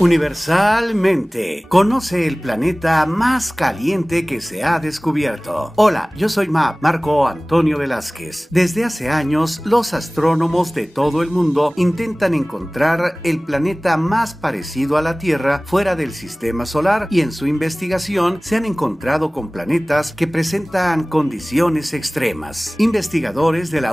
Universalmente, conoce el planeta más caliente que se ha descubierto. Hola, yo soy Map, Marco Antonio Velázquez. Desde hace años, los astrónomos de todo el mundo intentan encontrar el planeta más parecido a la Tierra fuera del sistema solar y en su investigación se han encontrado con planetas que presentan condiciones extremas. Investigadores de la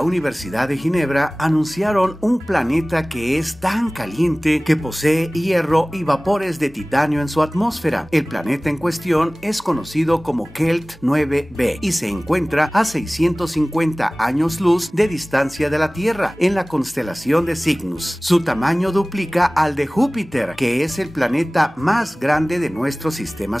Universidad de Ginebra anunciaron un planeta que es tan caliente que posee hierro y vapores de titanio en su atmósfera. El planeta en cuestión es conocido como Kelt 9b y se encuentra a 650 años luz de distancia de la Tierra en la constelación de Cygnus. Su tamaño duplica al de Júpiter, que es el planeta más grande de nuestro sistema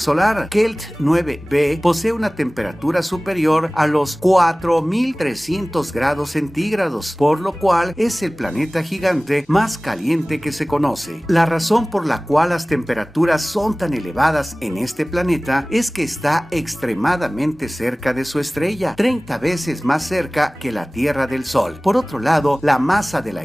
solar. Kelt 9b posee una temperatura superior a los 4300 grados centígrados, por lo cual es el planeta gigante más caliente que se conoce. La razón por la cual las temperaturas son tan elevadas en este planeta es que está extremadamente cerca de su estrella, 30 veces más cerca que la Tierra del Sol. Por otro lado, la masa de la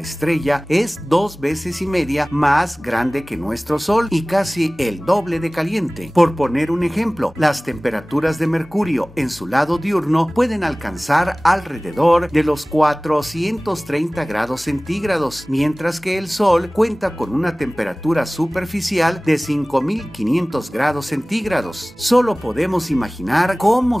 estrella es dos veces y media más grande que nuestro Sol y casi el doble de caliente. Por poner un ejemplo, las temperaturas de Mercurio en su lado diurno pueden alcanzar alrededor de los 430 grados centígrados, mientras que el Sol cuenta con una temperatura superficial de 5500 grados centígrados. Solo podemos imaginar cómo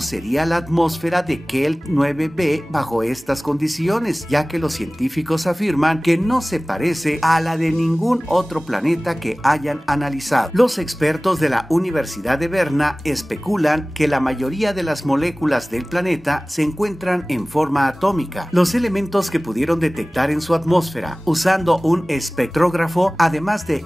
sería la atmósfera de Kelt 9b bajo estas condiciones, ya que los científicos afirman que no se parece a la de ningún otro planeta que hayan analizado. Los expertos de la Universidad de Berna especulan que la mayoría de las moléculas del planeta se encuentran en forma atómica. Los elementos que pudieron detectar en su atmósfera usando un espectrógrafo, además de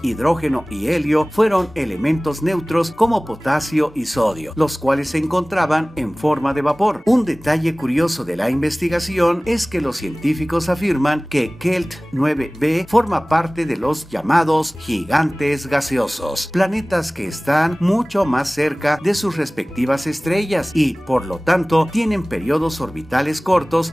hidrógeno y helio fueron elementos neutros como potasio y sodio, los cuales se encontraban en forma de vapor. Un detalle curioso de la investigación es que los científicos afirman que Kelt 9b forma parte de los llamados gigantes gaseosos, planetas que están mucho más cerca de sus respectivas estrellas y, por lo tanto, tienen periodos orbitales cortos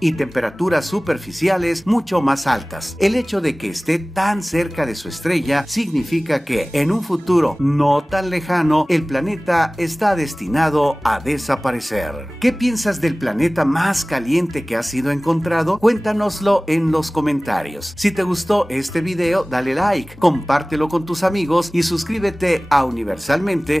y temperaturas superficiales mucho más altas. El hecho de que esté tan cerca de su estrella significa que en un futuro no tan lejano, el planeta está destinado a desaparecer. ¿Qué piensas del planeta más caliente que ha sido encontrado? Cuéntanoslo en los comentarios. Si te gustó este video, dale like, compártelo con tus amigos y suscríbete a Universalmente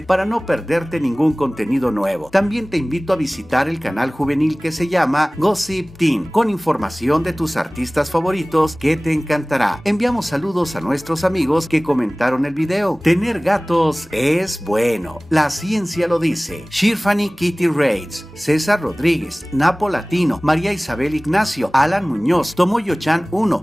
para no perderte ningún contenido nuevo. También te invito a visitar el canal juvenil que se llama Gossip Teen, con información de tus artistas favoritos que te encantará. Enviamos saludos a nuestros amigos que comentaron el video Tener gatos es bueno. La ciencia lo dice. Shirfani Kitty Raids, César Rodríguez, Napo Latino, María Isabel Ignacio, Alan Muñoz, Tomoyo Chan 1,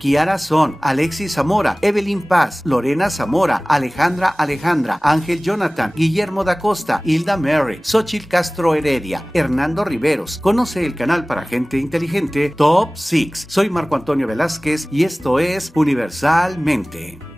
Kiara Son, Alexis Zamora, Evelyn Paz, Lorena Zamora, Alejandra Alejandra, Ángel Jonathan, Guillermo da Costa, Hilda Mary, Xochitl Castro Heredia, Hernando Riveros. Conoce el canal para gente inteligente Top 6. Soy Marco Antonio Velázquez y esto es Universalmente.